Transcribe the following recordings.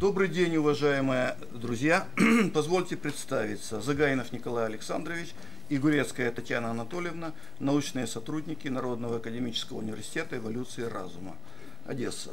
Добрый день, уважаемые друзья. Позвольте представиться. Загайнов Николай Александрович и Гурецкая Татьяна Анатольевна, научные сотрудники Народного академического университета эволюции разума. Одесса.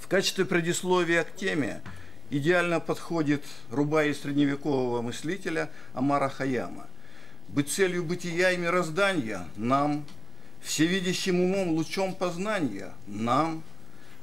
В качестве предисловия к теме идеально подходит рубай средневекового мыслителя Амара Хаяма. Быть целью бытия и мироздания нам, всевидящим умом лучом познания нам –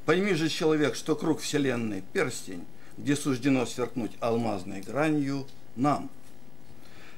Пойми же, человек, что круг Вселенной – перстень, где суждено сверкнуть алмазной гранью нам.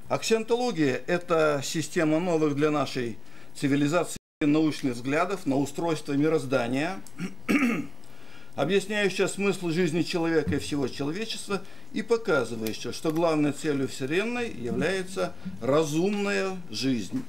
Аксиентология – это система новых для нашей цивилизации научных взглядов на устройство мироздания, объясняющая смысл жизни человека и всего человечества и показывающая, что главной целью Вселенной является разумная жизнь.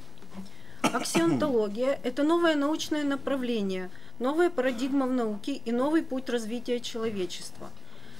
Аксиентология – это новое научное направление – новая парадигма в науке и новый путь развития человечества.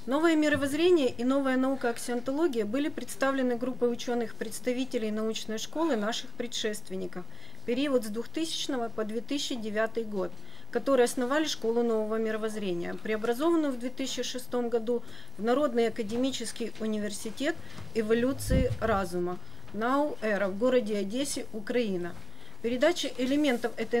Новое мировоззрение и новая наука аксиентология были представлены группой ученых-представителей научной школы наших предшественников, период с 2000 по 2009 год, которые основали школу нового мировоззрения, преобразованную в 2006 году в Народный академический университет эволюции разума, НАУ-ЭРА в городе Одессе, Украина – Передача элементов этой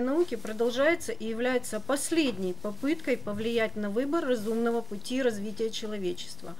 науки продолжается и является последней попыткой повлиять на выбор разумного пути развития человечества.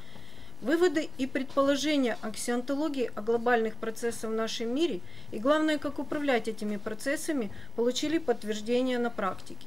Выводы и предположения аксионтологии о глобальных процессах в нашем мире и, главное, как управлять этими процессами, получили подтверждение на практике.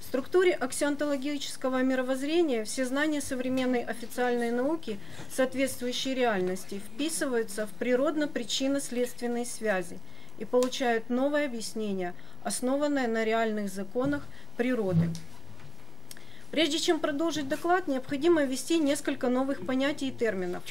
В структуре аксионтологического мировоззрения все знания современной официальной науки, соответствующие реальности, вписываются в природно-причинно-следственные связи – и получают новое объяснение, основанное на реальных законах природы. Прежде чем продолжить доклад, необходимо ввести несколько новых понятий и терминов.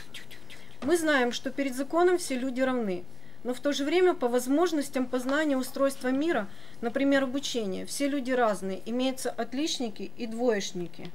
Мы знаем, что перед законом все люди равны, но в то же время по возможностям познания устройства мира, например, обучения, все люди разные, имеются отличники и двоечники.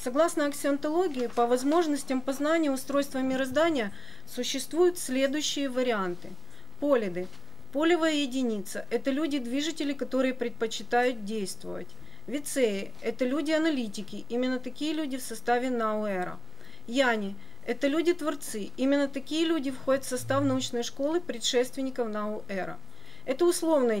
Согласно аксионтологии, по возможностям познания устройства мироздания существуют следующие варианты – Полиды. Полевая единица – это люди-движители, которые предпочитают действовать. Вицеи – это люди-аналитики, именно такие люди в составе Науэра. Яни – это люди-творцы, именно такие люди входят в состав научной школы предшественников Науэра. Это условное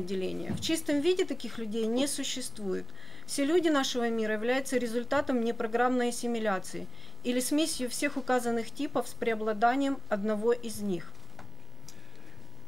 деление. В чистом виде таких людей не существует. Все люди нашего мира являются результатом непрограммной ассимиляции или смесью всех указанных типов с преобладанием одного из них –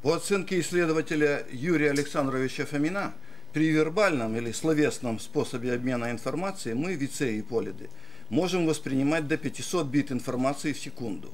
по оценке исследователя Юрия Александровича Фомина, при вербальном или словесном способе обмена информацией мы, вице и полиды, можем воспринимать до 500 бит информации в секунду.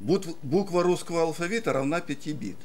Буква русского алфавита равна 5 бит,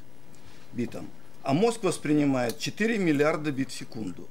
битам, а мозг воспринимает 4 миллиарда бит в секунду.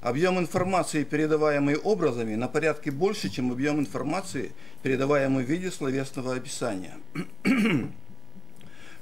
Объем информации, передаваемый образами, на порядке больше, чем объем информации, передаваемый в виде словесного описания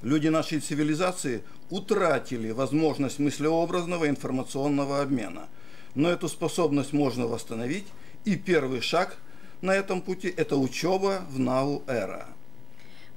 люди нашей цивилизации утратили возможность мыслеобразного информационного обмена. Но эту способность можно восстановить, и первый шаг на этом пути – это учеба в НАУ-эра.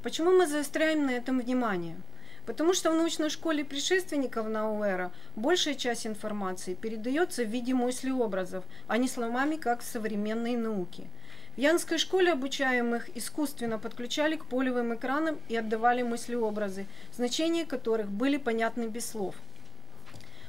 Почему мы заостряем на этом внимание? Потому что в научной школе предшественников Науэра большая часть информации передается в виде мыслеобразов, а не словами, как в современной науке – в Янской школе обучаемых искусственно подключали к полевым экранам и отдавали мыслеобразы, значения которых были понятны без слов.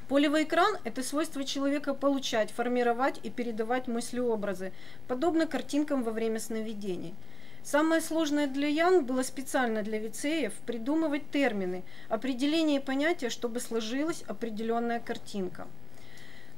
Полевый экран – это свойство человека получать, формировать и передавать мыслеобразы, подобно картинкам во время сновидений. Самое сложное для Ян было специально для вицеев придумывать термины, определение и понятия, чтобы сложилась определенная картинка.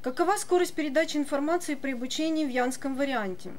Какова скорость передачи информации при обучении в янском варианте?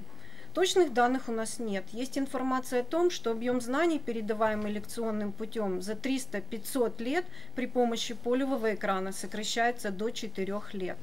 Точных данных у нас нет. Есть информация о том, что объем знаний, передаваемый лекционным путем за 300-500 лет при помощи полевого экрана, сокращается до 4 лет.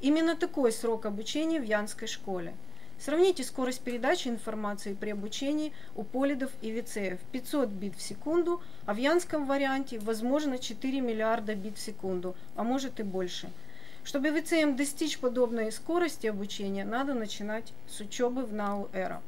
Именно такой срок обучения в Янской школе. Сравните скорость передачи информации при обучении у полидов и вицеев 500 бит в секунду, а в янском варианте возможно 4 миллиарда бит в секунду, а может и больше – чтобы ВЦМ достичь подобной скорости обучения, надо начинать с учебы в НАУ-эра.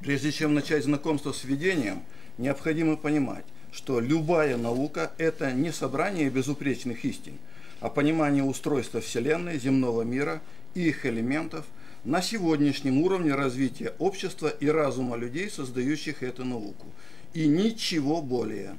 Прежде чем начать знакомство с введением, необходимо понимать, что любая наука – это не собрание безупречных истин, а понимание устройства Вселенной, земного мира и их элементов, на сегодняшнем уровне развития общества и разума людей, создающих эту науку. И ничего более.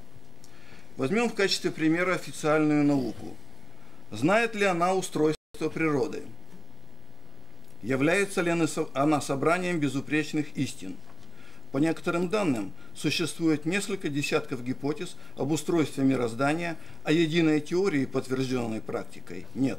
Возьмем в качестве примера официальную науку. Знает ли она устройство природы? Является ли она собранием безупречных истин? По некоторым данным, существует несколько десятков гипотез об устройстве мироздания, а единой теории, подтвержденной практикой, нет.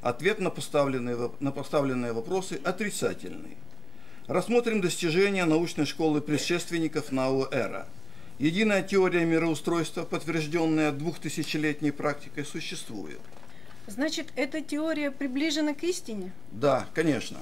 Ответ на поставленные, на поставленные вопросы отрицательный. Рассмотрим достижения научной школы предшественников Науэра. Единая теория мироустройства, подтвержденная двухтысячелетней практикой, существует. Значит, эта теория приближена к истине? Да, конечно.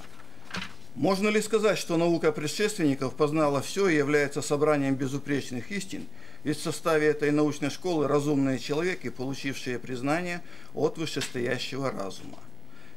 Можно ли сказать, что наука предшественников познала все и является собранием безупречных истин, ведь в составе этой научной школы разумные человеки, получившие признание от вышестоящего разума?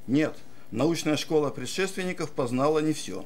Нет, научная школа предшественников познала не все.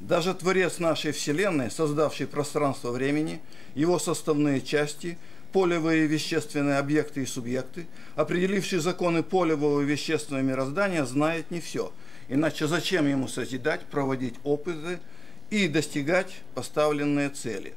Даже Творец нашей Вселенной, создавший пространство времени, его составные части, полевые вещественные объекты и субъекты, определивший законы полевого вещественного мироздания, знает не все – Иначе зачем ему созидать, проводить опыты и достигать поставленные цели?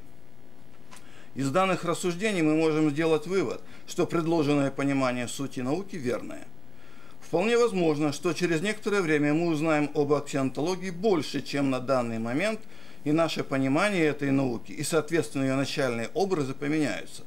Из данных рассуждений мы можем сделать вывод, что предложенное понимание сути науки верное. Вполне возможно, что через некоторое время мы узнаем об аксионтологии больше, чем на данный момент, и наше понимание этой науки и, соответственно, ее начальные образы поменяются.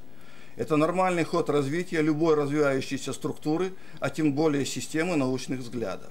Это нормальный ход развития любой развивающейся структуры, а тем более системы научных взглядов.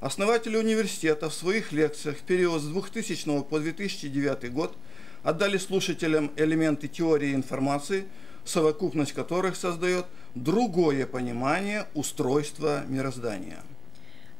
Основатели университета в своих лекциях в период с 2000 по 2009 год отдали слушателям элементы теории информации, совокупность которых создает другое понимание устройства мироздания.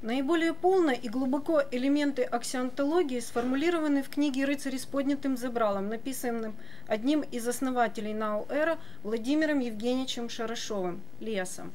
Наиболее полно и глубоко элементы аксионтологии сформулированы в книге «Рыцари с поднятым забралом», написанным одним из основателей Нау-Эра Владимиром Евгеньевичем Шарашовым, Лесом.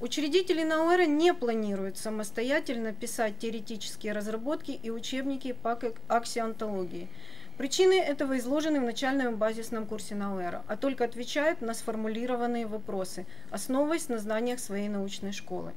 Учредители Науэра не планируют самостоятельно писать теоретические разработки и учебники по аксионтологии. Причины этого изложены в начальном базисном курсе Науэра, а только отвечают на сформулированные вопросы, основываясь на знаниях своей научной школы.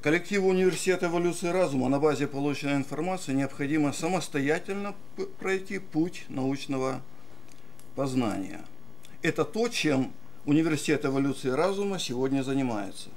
Коллективу Университета эволюции разума на базе полученной информации необходимо самостоятельно пройти путь научного познания. Это то, чем Университет эволюции разума сегодня занимается.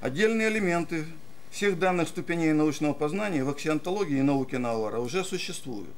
Отдельные элементы всех данных ступеней научного познания в аксионтологии и науке Науара уже существуют.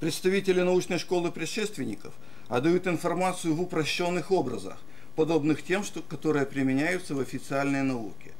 Представители научной школы предшественников отдают информацию в упрощенных образах, подобных тем, что, которые применяются в официальной науке.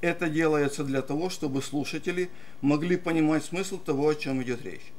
Это делается для того, чтобы слушатели могли понимать смысл того, о чем идет речь.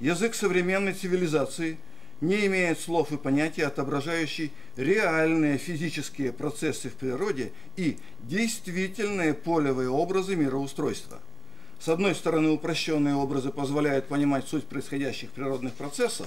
Язык современной цивилизации – не имеет слов и понятий, отображающие реальные физические процессы в природе и действительные полевые образы мироустройства. С одной стороны, упрощенные образы позволяют понимать суть происходящих природных процессов,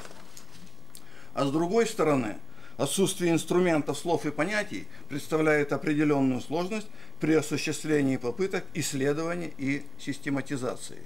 а с другой стороны, отсутствие инструментов, слов и понятий представляет определенную сложность при осуществлении попыток исследования и систематизации.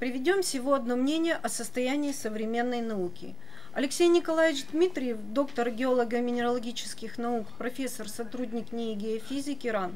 Приведем всего одно мнение о состоянии современной науки – Алексей Николаевич Дмитриев, доктор геолого-минералогических наук, профессор, сотрудник НИИ геофизики РАН.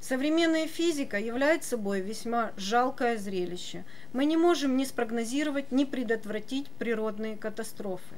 Современная физика является собой весьма жалкое зрелище. Мы не можем ни спрогнозировать, ни предотвратить природные катастрофы.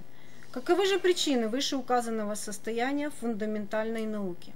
Каковы же причины вышеуказанного состояния фундаментальной науки?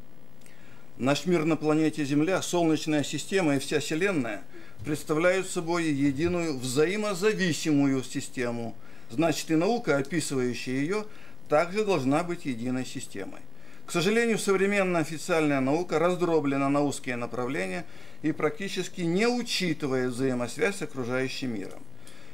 Наш мир на планете Земля, Солнечная система и вся Вселенная представляют собой единую взаимозависимую систему – значит и наука, описывающая ее, также должна быть единой системой. К сожалению, современная официальная наука раздроблена на узкие направления и практически не учитывает взаимосвязь с окружающим миром.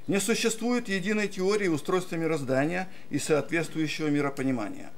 Не существует единой теории устройства мироздания и соответствующего миропонимания.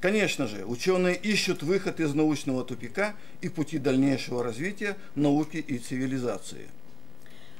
Конечно же, ученые ищут выход из научного тупика и пути дальнейшего развития науки и цивилизации.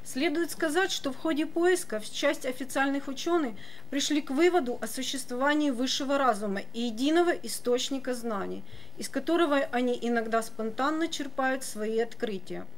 Следует сказать, что в ходе поисков часть официальных ученых пришли к выводу о существовании высшего разума и единого источника знаний, из которого они иногда спонтанно черпают свои открытия.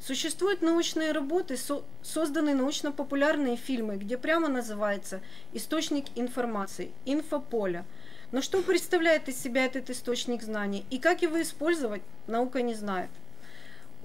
Существуют научные работы, со созданы научно-популярные фильмы, где прямо называется «Источник информации», «Инфополе». Но что представляет из себя этот источник знаний и как его использовать, наука не знает.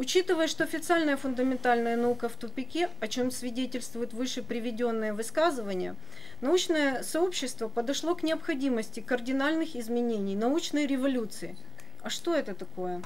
Учитывая, что официальная фундаментальная наука в тупике, о чем свидетельствуют выше приведенные высказывания, научное сообщество подошло к необходимости кардинальных изменений, научной революции. А что это такое?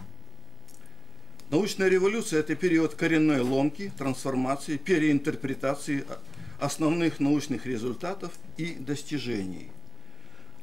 Научная революция – это период коренной ломки, трансформации, переинтерпретации основных научных результатов и достижений.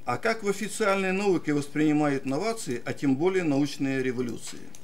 А как в официальной науке воспринимают новации, а тем более научные революции –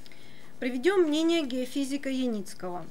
Приведем мнение геофизика Яницкого.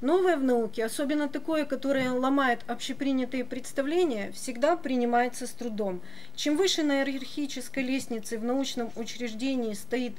Новое в науке, особенно такое, которое ломает общепринятые представления, всегда принимается с трудом. Чем выше на иерархической лестнице в научном учреждении стоит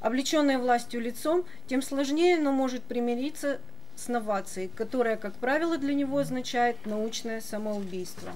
облеченное властью лицом, тем сложнее оно может примириться с новацией, которая, как правило, для него означает научное самоубийство.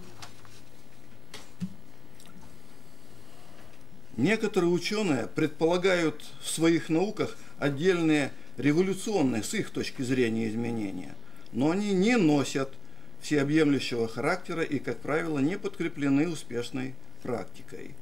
Некоторые ученые предполагают в своих науках – отдельные революционные с их точки зрения изменения, но они не носят всеобъемлющего характера и, как правило, не подкреплены успешной практикой.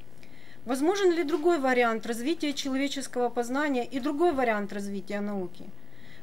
Возможен ли другой вариант развития человеческого познания и другой вариант развития науки?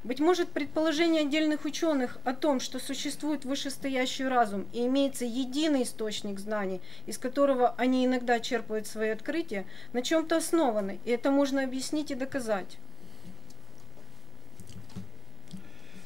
Быть может, предположение отдельных ученых о том, что существует вышестоящий разум и имеется единый источник знаний, из которого они иногда черпают свои открытия, на чем-то основаны, и это можно объяснить и доказать.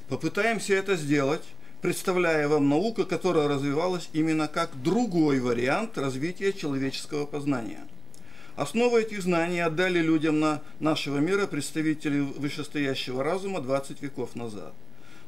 Попытаемся это сделать, представляя вам науку, которая развивалась именно как другой вариант развития человеческого познания. Основу этих знаний отдали людям на нашего мира представители вышестоящего разума 20 веков назад.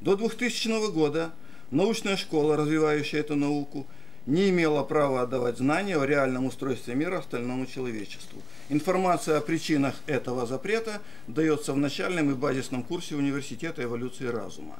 До 2000 года научная школа, развивающая эту науку, не имела права отдавать знания о реальном устройстве мира остальному человечеству. Информация о причинах этого запрета дается в начальном и базисном курсе Университета эволюции разума.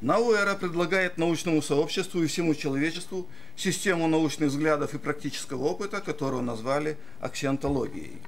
Науэра предлагает научному сообществу и всему человечеству систему научных взглядов и практического опыта, которую назвали аксиантологией.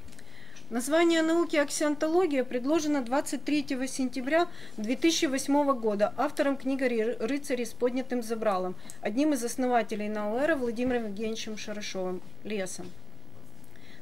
Название науки аксиантология предложено 23 сентября 2008 года автором книги «Рыцари с поднятым забралом», одним из основателей Науэра Владимиром Евгеньевичем Шарашовым, Лесом.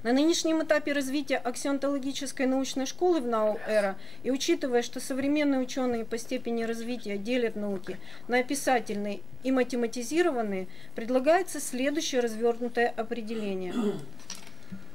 На нынешнем этапе развития аксионтологической научной школы в НАУ-эра и учитывая, что современные ученые по степени развития делят науки на описательные и математизированные, предлагается следующее развернутое определение.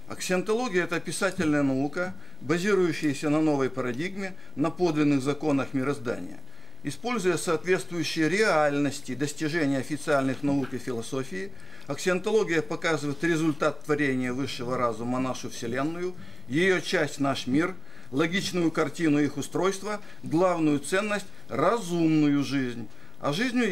Аксиентология – это описательная наука, базирующаяся на новой парадигме, на подлинных законах мироздания. Используя соответствующие реальности достижения официальных наук и философии – Аксиентология показывает результат творения высшего разума нашу Вселенную, ее часть наш мир, логичную картину их устройства, главную ценность – разумную жизнь. А жизнью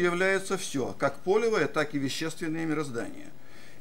является все, как полевое, так и вещественное мироздание.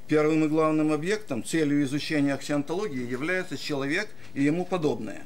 Первым и главным объектом, целью изучения аксиентологии является человек и ему подобное.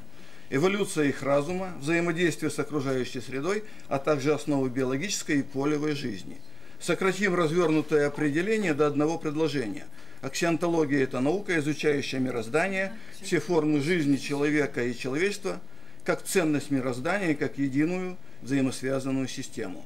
Эволюция их разума, взаимодействие с окружающей средой, а также основы биологической и полевой жизни – Сократим развернутое определение до одного предложения. Аксиантология – это наука, изучающая мироздание, все формы жизни человека и человечества, как ценность мироздания, как единую взаимосвязанную систему.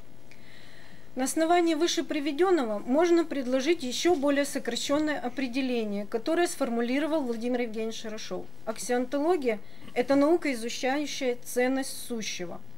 На основании выше приведенного можно предложить еще более сокращенное определение, которое сформулировал Владимир Евгеньевич Шарашов. Аксиантология – это наука, изучающая ценность сущего –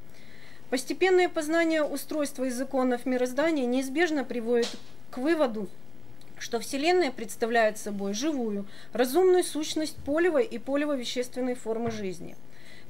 Постепенное познание устройства и законов мироздания неизбежно приводит к выводу, что Вселенная представляет собой живую, разумную сущность полевой и полево-вещественной формы жизни.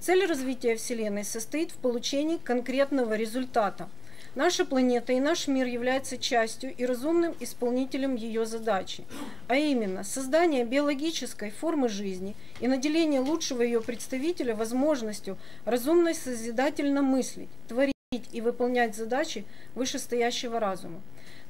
Цель развития Вселенной состоит в получении конкретного результата. Наша планета и наш мир являются частью и разумным исполнителем ее задачи, а именно создание биологической формы жизни и наделение лучшего ее представителя возможностью разумно созидательно мыслить, творить и выполнять задачи вышестоящего разума.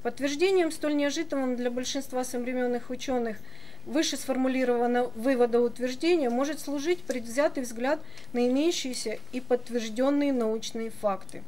Подтверждением столь неожиданным для большинства современных ученых выше сформулированного вывода утверждения может служить предвзятый взгляд на имеющиеся и подтвержденные научные факты.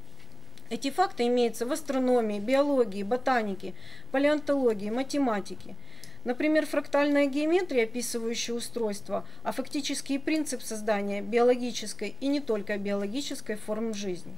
Эти факты имеются в астрономии, биологии, ботанике, палеонтологии, математике. Например, фрактальная геометрия, описывающая устройство, а фактический принцип создания биологической и не только биологической формы жизни.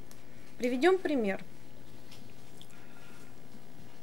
Приведем пример.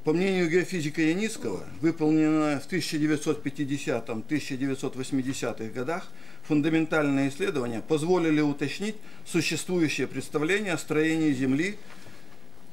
По мнению геофизика Яницкого, выполненное в 1950-1980-х годах фундаментальные исследования позволили уточнить существующее представление о строении Земли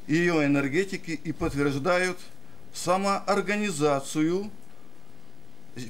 ее энергетики и подтверждают самоорганизацию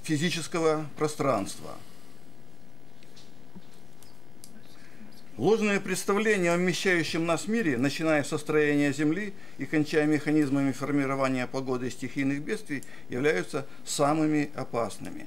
физического пространства. Ложные представления о вмещающем нас мире, начиная со строения Земли и кончая механизмами формирования погоды и стихийных бедствий, являются самыми опасными.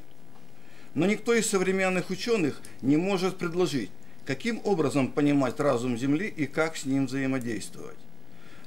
Но никто из современных ученых не может предложить, каким образом понимать разум Земли и как с ним взаимодействовать.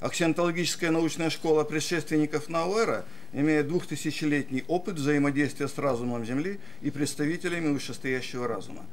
Аксиентологическая научная школа предшественников Науэра имеет двухтысячелетний опыт взаимодействия с разумом Земли и представителями вышестоящего разума.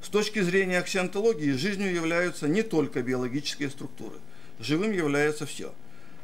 С точки зрения аксиентологии, жизнью являются не только биологические структуры. Живым является все.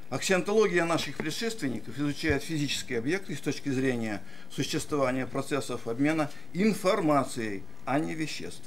Аксиентология наших предшественников изучает физические объекты с точки зрения существования процессов обмена информацией, а не веществ.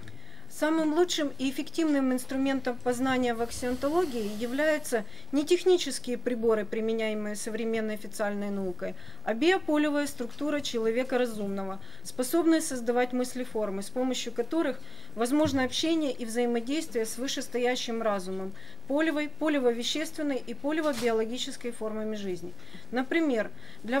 Самым лучшим и эффективным инструментом познания в аксиентологии являются не технические приборы, применяемые современной официальной наукой, а биополевая структура человека разумного, способная создавать мыслеформы, с помощью которых возможно общение и взаимодействие с вышестоящим разумом, полевой, полево-вещественной и полево-биологической формами жизни. Например, для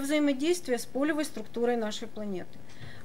взаимодействия с полевой структурой нашей планеты.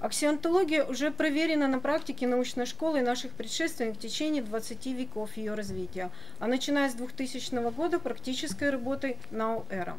Аксионтология уже проверена на практике научной школы наших предшественников в течение 20 веков ее развития, а начиная с 2000 года практической работой Нау-Эра.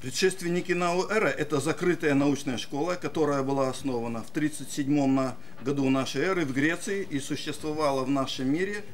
Предшественники Нау-Эра – это закрытая научная школа, которая была основана в 1937 году нашей эры в Греции и существовала в нашем мире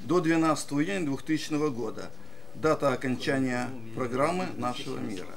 до 12 июня 2000 года, дата окончания программы нашего мира.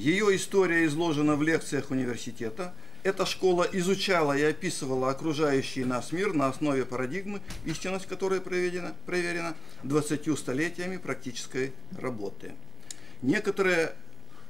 Ее история изложена в лекциях университета. Эта школа изучала и описывала окружающий нас мир на основе парадигмы, истинность которой проверена, проверена 20 столетиями практической работы. Некоторые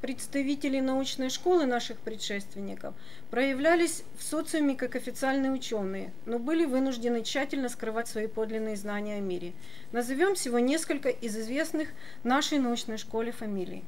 представители научной школы наших предшественников проявлялись в социуме как официальные ученые, но были вынуждены тщательно скрывать свои подлинные знания о мире. Назовем всего несколько из известных нашей научной школе фамилий.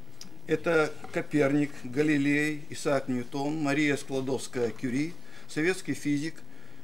Это Коперник, Галилей, Исаак Ньютон, Мария Складовская-Кюри, советский физик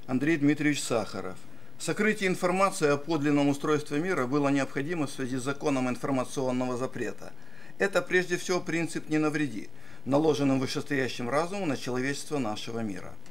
Андрей Дмитриевич Сахаров. Сокрытие информации о подлинном устройстве мира было необходимо в связи с законом информационного запрета. Это прежде всего принцип «не навреди», наложенным вышестоящим разумом на человечество нашего мира –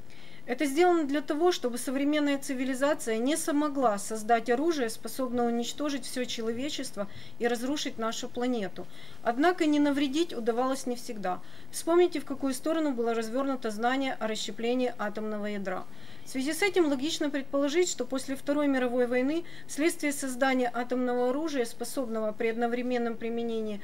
это сделано для того, чтобы современная цивилизация не смогла создать оружие, способное уничтожить все человечество и разрушить нашу планету. Однако не навредить удавалось не всегда. Вспомните, в какую сторону было развернуто знание о расщеплении атомного ядра. В связи с этим логично предположить, что после Второй мировой войны вследствие создания атомного оружия, способного при одновременном применении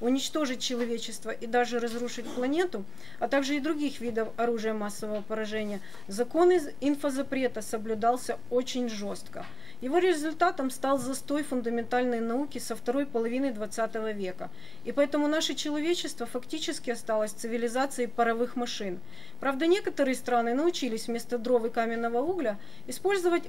уничтожить человечество и даже разрушить планету, а также и других видов оружия массового поражения, закон инфозапрета соблюдался очень жестко. Его результатом стал застой фундаментальной науки со второй половины XX века. И поэтому наше человечество фактически осталось цивилизацией паровых машин. Правда, некоторые страны научились вместо дров и каменного угля использовать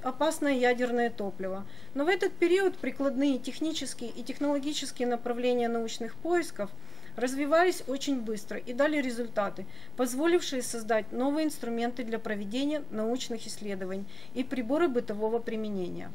опасное ядерное топливо. Но в этот период прикладные технические и технологические направления научных поисков развивались очень быстро и дали результаты, позволившие создать новые инструменты для проведения научных исследований и приборы бытового применения.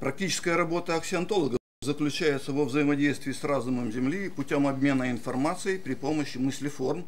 Практическая работа аксионтолога заключается во взаимодействии с разумом Земли путем обмена информацией при помощи мыслеформ,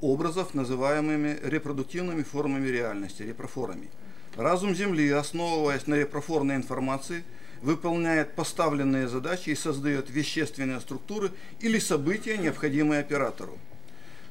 образов, называемыми репродуктивными формами реальности, репрофорами. Разум Земли, основываясь на репрофорной информации, выполняет поставленные задачи и создает вещественные структуры или события, необходимые оператору.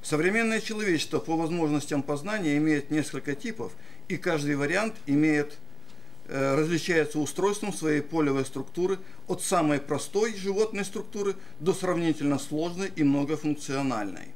Современное человечество по возможностям познания имеет несколько типов, и каждый вариант имеет Э, различается устройством своей полевой структуры от самой простой животной структуры до сравнительно сложной и многофункциональной.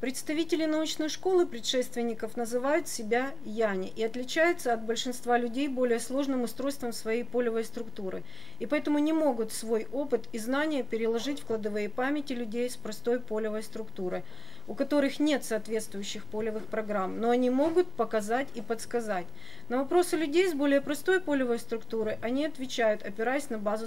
Представители научной школы предшественников называют себя Яни и отличаются от большинства людей более сложным устройством своей полевой структуры, и поэтому не могут свой опыт и знания переложить в кладовые памяти людей с простой полевой структурой – у которых нет соответствующих полевых программ, но они могут показать и подсказать. На вопросы людей с более простой полевой структурой они отвечают, опираясь на базу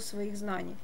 своих знаний.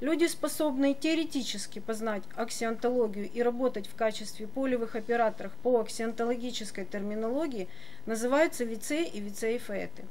Люди, способные теоретически познать аксионтологию и работать в качестве полевых операторов по аксионтологической терминологии, называются вице и вице-эфеты.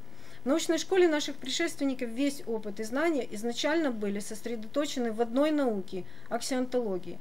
В научной школе наших предшественников весь опыт и знания изначально были сосредоточены в одной науке – аксионтологии.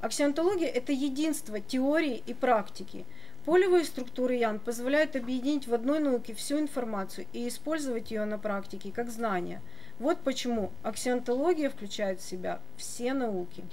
Аксионтология – это единство теории и практики. Полевые структуры Ян позволяют объединить в одной науке всю информацию и использовать ее на практике как знание. Вот почему аксионтология включает в себя все науки.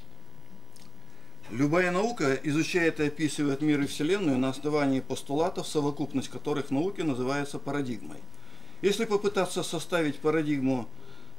Любая наука изучает и описывает мир и Вселенную на основании постулатов, совокупность которых науки называется парадигмой – если попытаться составить парадигму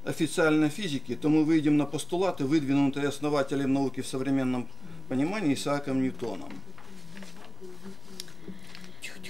официальной физики, то мы выйдем на постулаты, выдвинутые основателем науки в современном понимании Исааком Ньютоном.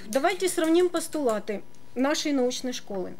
Давайте сравним постулаты нашей научной школы.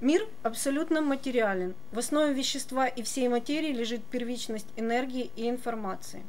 Мир абсолютно материален. В основе вещества и всей материи лежит первичность энергии и информации.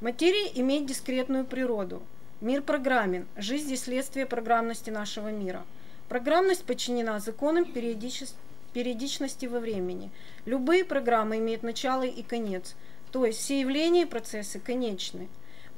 Материя имеет дискретную природу. Мир программен. Жизнь здесь следствие программности нашего мира – Программность подчинена законам периодичности во времени. Любые программы имеют начало и конец, то есть все явления и процессы конечны.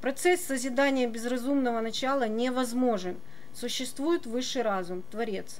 Процесс созидания безразумного начала невозможен. Существует высший разум, Творец.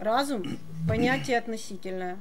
Разум – понятие относительное.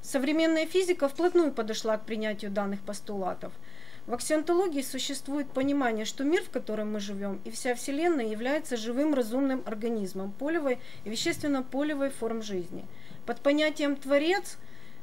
Современная физика вплотную подошла к принятию данных постулатов – в аксионтологии существует понимание, что мир, в котором мы живем, и вся Вселенная является живым разумным организмом полевой и вещественно-полевой форм жизни. Под понятием «творец»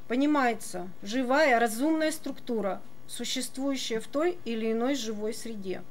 понимается живая, разумная структура, существующая в той или иной живой среде.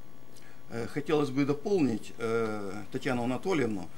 Э, хотелось бы дополнить э, Татьяну Анатольевну.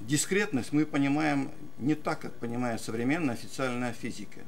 Дискретность мы понимаем не так, как понимает современная официальная физика.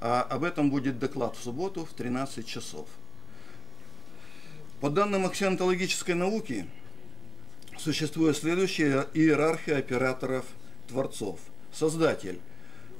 А об этом будет доклад в субботу в 13 часов. По данным аксионтологической науки, существует следующая иерархия операторов-творцов. Создатель.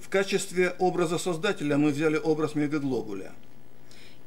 В качестве образа создателя мы взяли образ мегаглобуля.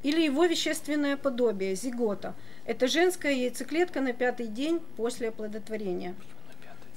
Или его вещественное подобие, зигота. Это женская яйцеклетка на пятый день после оплодотворения.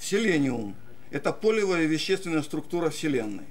Селениум. Это полевая вещественная структура Вселенной.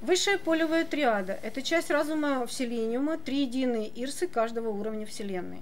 Высшая полевая триада – это часть разума Вселениума, три единые ирсы каждого уровня Вселенной.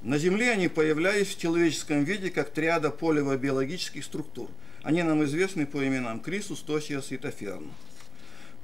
На Земле они появлялись в человеческом виде как триада полево-биологических структур. Они нам известны по именам Крисус, Тосиас и Тоферн.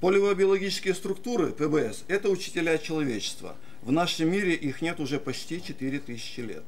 Полево-биологические структуры, ПБС, это учителя человечества. В нашем мире их нет уже почти 4000 лет.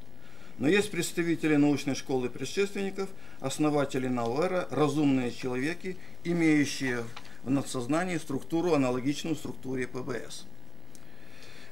Но есть представители научной школы предшественников, основатели Науэра, разумные человеки, имеющие в надсознании структуру, аналогичную структуре ПБС.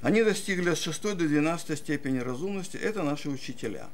Они достигли от 6 до 12 степени разумности, это наши учителя.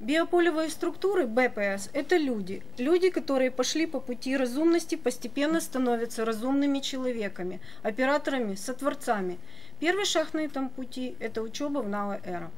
Биополевые структуры БПС – это люди. Люди, которые пошли по пути разумности, постепенно становятся разумными человеками, операторами, сотворцами. Первый шаг на этом пути – это учеба в Науэ Эра.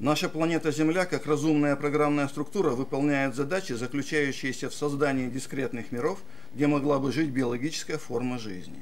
Наша планета Земля, как разумная программная структура, выполняет задачи, заключающиеся в создании дискретных миров, где могла бы жить биологическая форма жизни.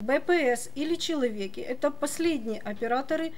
БПС или человеки – это последние операторы,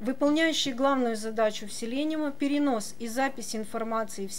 выполняющие главную задачу в перенос и запись информации в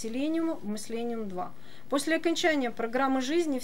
в мыслениум 2. После окончания программы жизни в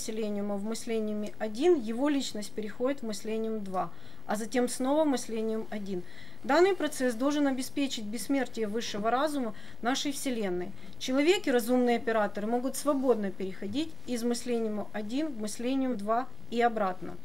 в мыслениуме 1 его личность переходит в мыслениум 2, а затем снова в мыслениум 1. Данный процесс должен обеспечить бессмертие высшего разума нашей Вселенной. Человеки, разумные операторы, могут свободно переходить из мыслениума 1 в мыслениум 2 и обратно.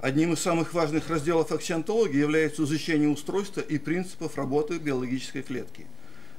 Одним из самых важных разделов аксионтологии является изучение устройства и принципов работы биологической клетки.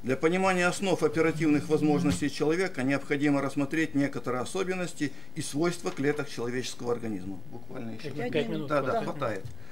Для понимания основ оперативных возможностей человека необходимо рассмотреть некоторые особенности и свойства клеток человеческого организма. Буквально еще 5 минут. Да, да, хватает. Э,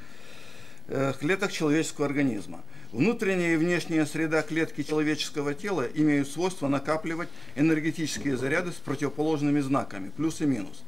клеток человеческого организма. Внутренняя и внешняя среда клетки человеческого тела имеют свойство накапливать энергетические заряды с противоположными знаками, плюс и минус.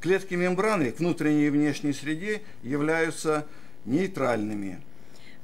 Клетки мембраны к внутренней и внешней среде являются нейтральными –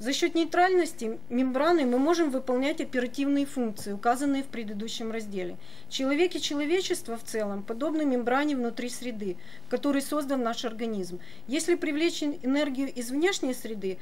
за счет нейтральности мембраны мы можем выполнять оперативные функции, указанные в предыдущем разделе. Человек и человечество в целом подобны мембране внутри среды, в которой создан наш организм. Если привлечь энергию из внешней среды,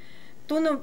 то на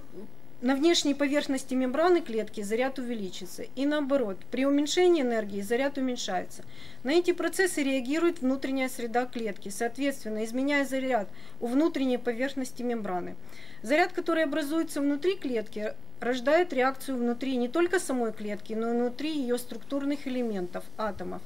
на внешней поверхности мембраны клетки заряд увеличится. И наоборот, при уменьшении энергии заряд уменьшается. На эти процессы реагирует внутренняя среда клетки, соответственно, изменяя заряд у внутренней поверхности мембраны. Заряд, который образуется внутри клетки, рождает реакцию внутри не только самой клетки, но и внутри ее структурных элементов, атомов.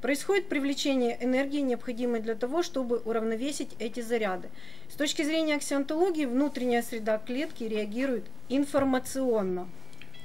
Происходит привлечение энергии, необходимой для того, чтобы уравновесить эти заряды. С точки зрения аксионтологии, внутренняя среда клетки реагирует информационно.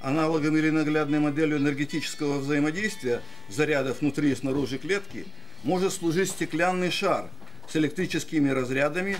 Аналогом или наглядной моделью энергетического взаимодействия зарядов внутри и снаружи клетки может служить стеклянный шар с электрическими разрядами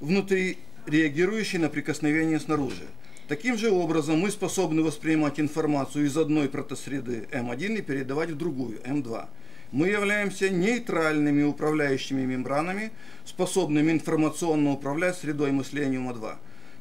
внутри, реагирующий на прикосновение снаружи. Таким же образом мы способны воспринимать информацию из одной протосреды М1 и передавать в другую М2. Мы являемся нейтральными управляющими мембранами, способными информационно управлять средой мышления М2.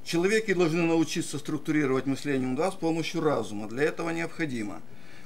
Человеки должны научиться структурировать мышление М2 с помощью разума. Для этого необходимо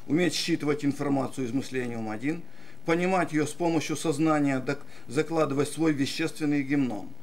уметь считывать информацию из мышления М1, понимать ее с помощью сознания, закладывать свой вещественный гимном,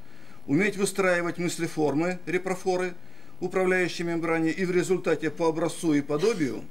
уметь выстраивать мыслеформы, репрофоры – управляющей мембране и в результате по образцу и подобию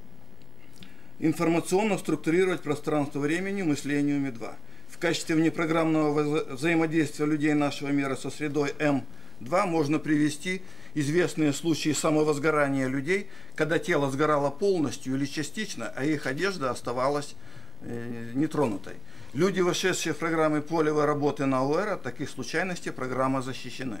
информационно структурировать пространство времени мыслению МИ-2. В качестве внепрограммного взаимодействия людей нашего мира со средой М2 можно привести известные случаи самовозгорания людей, когда тело сгорало полностью или частично, а их одежда оставалась э, нетронутой. Люди, вошедшие в программы полевой работы на УЭРа, таких случайностей программа защищены.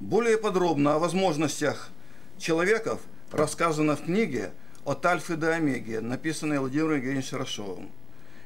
Более подробно о возможностях человеков рассказано в книге «От Альфы до Омеги», написанной Владимиром Евгеньевичем Шарашовым.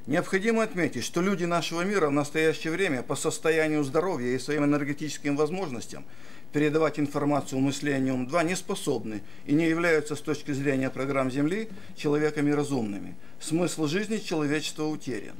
Необходимо отметить, что люди нашего мира в настоящее время по состоянию здоровья и своим энергетическим возможностям передавать информацию мыслением 2 не способны и не являются с точки зрения программ Земли человеками разумными. Смысл жизни человечества утерян.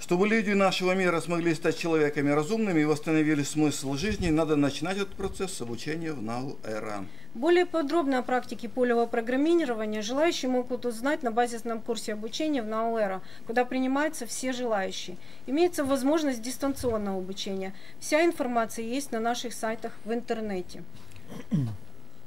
Чтобы люди нашего мира смогли стать человеками разумными и восстановили смысл жизни, надо начинать этот процесс с обучения в НАУ-ЭРА. Более подробно о практике полевого программирования желающие могут узнать на базисном курсе обучения в НАУЭРА, куда принимаются все желающие. Имеется возможность дистанционного обучения. Вся информация есть на наших сайтах в интернете.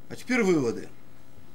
А теперь выводы.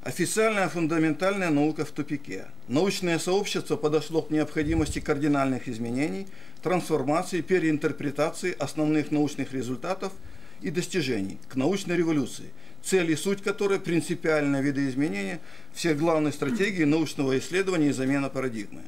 Официальная фундаментальная наука в тупике. Научное сообщество подошло к необходимости кардинальных изменений, трансформации, переинтерпретации основных научных результатов и достижений, к научной революции, цель и суть которой – принципиальное видоизменение всех главных стратегий научного исследования и замена парадигмы.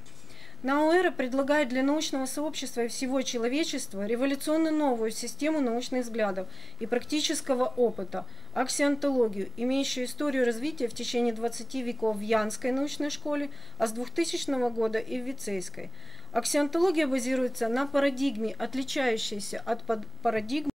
Науэра предлагает для научного сообщества и всего человечества революционно новую систему научных взглядов и практического опыта, аксионтологию, имеющую историю развития в течение 20 веков в Янской научной школе, а с 2000 года и в Вицейской. Аксионтология базируется на парадигме, отличающейся от парадигмы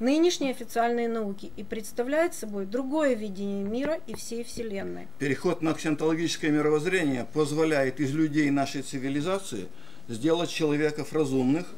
нынешней официальной науки и представляет собой другое видение мира и всей Вселенной. Переход на аксиентологическое мировоззрение позволяет из людей нашей цивилизации сделать человеков разумных,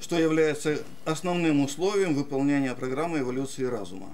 что является основным условием выполнения программы эволюции разума.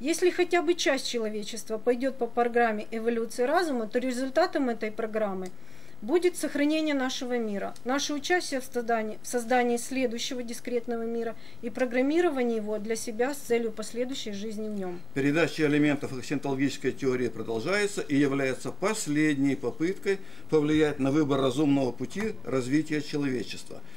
Если хотя бы часть человечества пойдет по программе эволюции разума, то результатом этой программы – будет сохранение нашего мира, наше участие в создании, в создании следующего дискретного мира и программирование его для себя с целью последующей жизни в нем. Передача элементов аксентологической теории продолжается и является последней попыткой повлиять на выбор разумного пути развития человечества.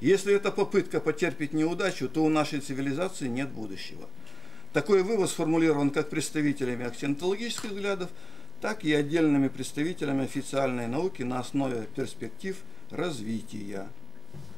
Если эта попытка потерпит неудачу, то у нашей цивилизации нет будущего. Такой вывод сформулирован как представителями аксентологических взглядов, так и отдельными представителями официальной науки на основе перспектив развития.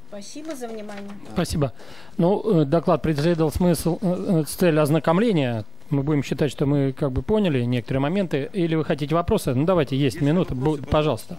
Спасибо за внимание. Спасибо. Ну, э, доклад преследовал смысл, э, э, цель ознакомления. Мы будем считать, что мы как бы поняли некоторые моменты. Или вы хотите вопросы? Ну, давайте, есть, есть минута, вопросы, пожалуйста.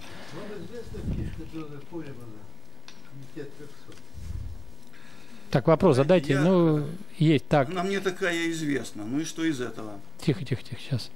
Так, вопрос задайте. Я, ну, есть, так. Она мне такая известна. Ну и что из этого? Тихо, тихо, тихо, сейчас.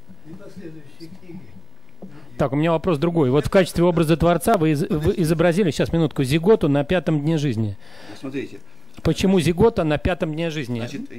Так, у меня вопрос другой. Вот в качестве образа Творца вы, из, вы изобразили, сейчас минутку, зиготу на пятом дне жизни. Смотрите. Почему зигота на пятом дне жизни? Значит,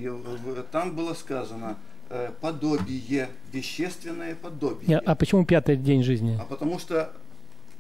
там было сказано э, подобие, вещественное подобие. А почему пятый день жизни? А потому что...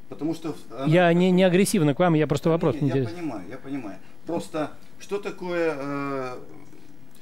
Потому что она, я не, не агрессивно к вам, я просто вопрос не, Я понимаю, я понимаю. Просто что такое... Э,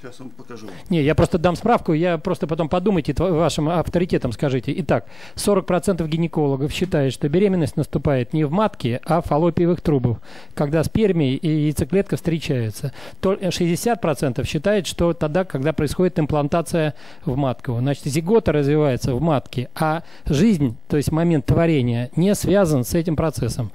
Сейчас вам покажу. Не, я просто дам справку, я просто потом подумайте, вашим авторитетом скажите. Итак, 40% гинекологов считают, что беременность наступает не в матке, а в фаллопиевых трубах, когда спермия и яйцеклетка встречаются. То 60% считают, что тогда, когда происходит имплантация в матку. Значит, зигота развивается в матке, а жизнь, то есть момент творения, не связан с этим процессом.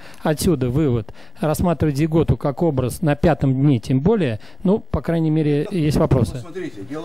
Отсюда вывод. Рассматривать зиготу как образ на пятом дне, тем более, ну, по крайней мере, есть вопросы.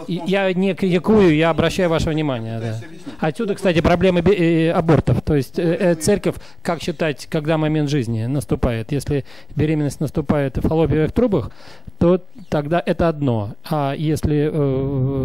Том, Я не критикую, я обращаю ваше внимание. Да. Отсюда, кстати, проблемы э, абортов. То есть э, э, церковь, как считать, когда момент жизни наступает? Если беременность наступает в фаллопиевых трубах, то тогда это одно. А если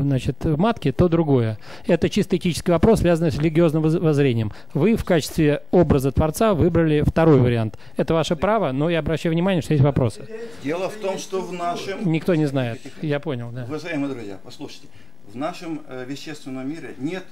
значит, в матке, то другое. Это чисто этический вопрос, связанный с религиозным воз- воззрением. Вы в качестве образа Творца выбрали второй вариант. Это ваше право, но я обращаю внимание, что есть вопросы. дело в том, что в нашем Никто не знает. Я понял, да. Уважаемые друзья, послушайте, в нашем э, вещественном мире нет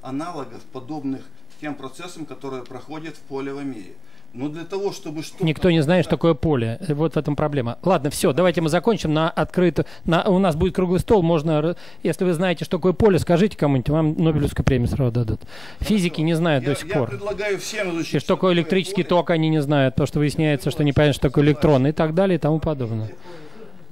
аналогов, подобных тем процессам, которые проходят в полевом мире. Но для того, чтобы что Никто не знает, что такое поле. Вот в этом проблема. Ладно, все, давайте мы закончим на открытую. На, у нас будет круглый стол. Можно, если вы знаете, что такое поле, скажите кому-нибудь, вам Нобелевскую премию сразу дадут. Физики не знают я, до сих я пор. предлагаю всем изучить. И что такое электрический поле. ток, они не знают. То, что выясняется, что непонятно, что такое электрон и так далее и тому подобное.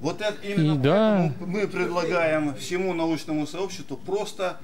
Вот это именно И да. мы предлагаем всему научному сообществу просто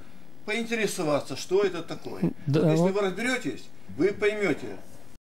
поинтересоваться, что это такое. Да, Вот если вы разберетесь, вы поймете,